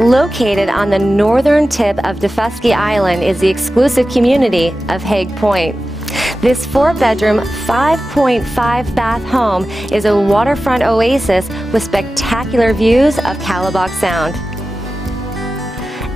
Located on the northern tip of Daufuskie Island is the exclusive community of Haig Point. This four bedroom, 5.5 bath home is a waterfront oasis with spectacular views of Calibogue Sound.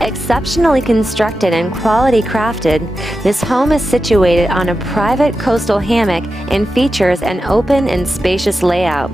Exceptionally constructed and quality crafted, this home is situated on a private coastal hammock and features an open and spacious layout.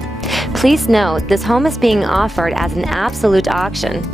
Please note this home is being offered as an absolute auction.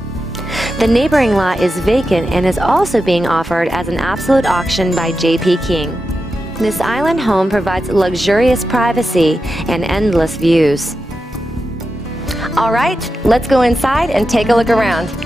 The neighboring lot is vacant and is also being offered as an absolute auction by J.P. King. This island home provides luxurious privacy and endless views. All right, let's go inside and take a look around.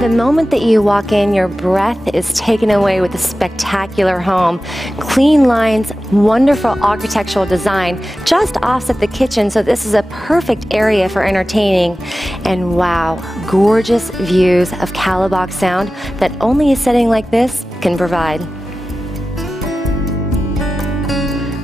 The moment that you walk in, your breath is taken away with a spectacular home. Clean lines, wonderful architectural design, just offset the kitchen, so this is a perfect area for entertaining. And wow, gorgeous views of Calibogue Sound that only a setting like this can provide.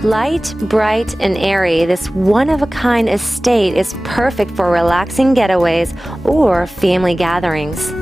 Light, bright, and airy, this one of a kind estate is perfect for relaxing getaways or family gatherings.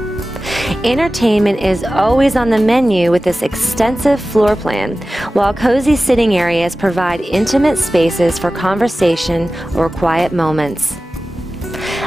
Entertainment is always on the menu with this extensive floor plan, while cozy sitting areas provide intimate spaces for conversation or quiet moments.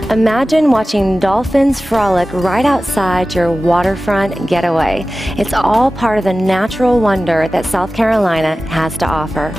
Imagine watching dolphins frolic right outside your waterfront getaway. It's all part of the natural wonder that South Carolina has to offer.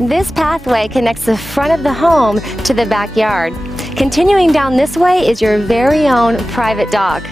This pathway connects the front of the home to the backyard. Continuing down this way is your very own private dock.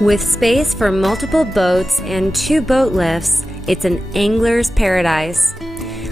With space for multiple boats and two boat lifts, it's an angler's paradise.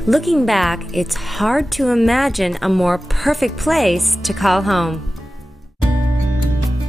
Looking back, it's hard to imagine a more perfect place to call home.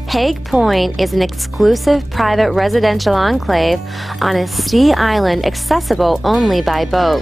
Haig Point is an exclusive private residential enclave on a sea island accessible only by boat.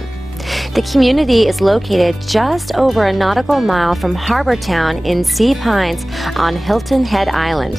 The community is located just over a nautical mile from Harbor Town in Sea Pines on Hilton Head Island.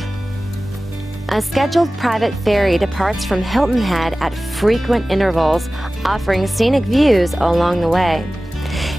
A scheduled private ferry departs from Hilton Head at frequent intervals, offering scenic views along the way.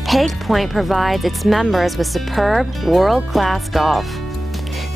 Haig Point provides its members with superb, world-class golf.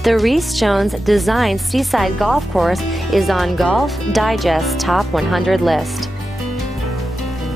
The Rees Jones Design Seaside Golf Course is on Golf Digest Top 100 list.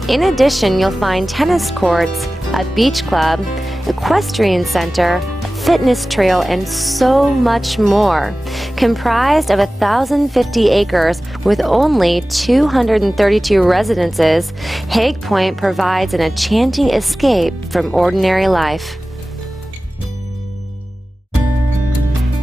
In addition, you'll find tennis courts, a beach club, equestrian center, fitness trail, and so much more. Comprised of 1,050 acres with only 232 residences, Haig Point provides an enchanting escape from ordinary life.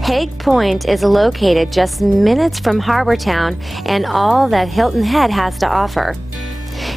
Haig Point is located just minutes from Harbor Town and all that Hilton Head has to offer.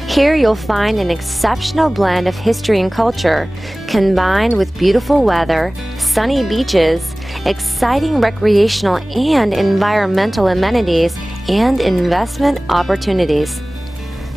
Here you'll find an exceptional blend of history and culture, combined with beautiful weather, sunny beaches, exciting recreational and environmental amenities, and investment opportunities.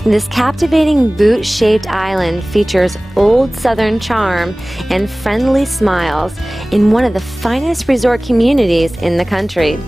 This captivating boot shaped island features old southern charm and friendly smiles in one of the finest resort communities in the country.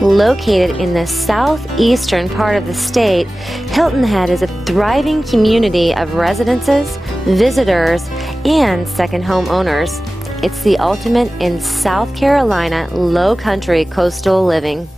Located in the southeastern part of the state, Hilton Head is a thriving community of residences, visitors, and second home owners. It's the ultimate in South Carolina low country coastal living.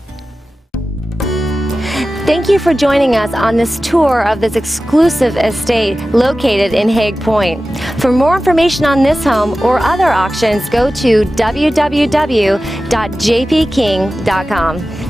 Thank you for joining us on this tour of this exclusive estate located in Haig Point. For more information on this home or other auctions, go to www.jpking.com.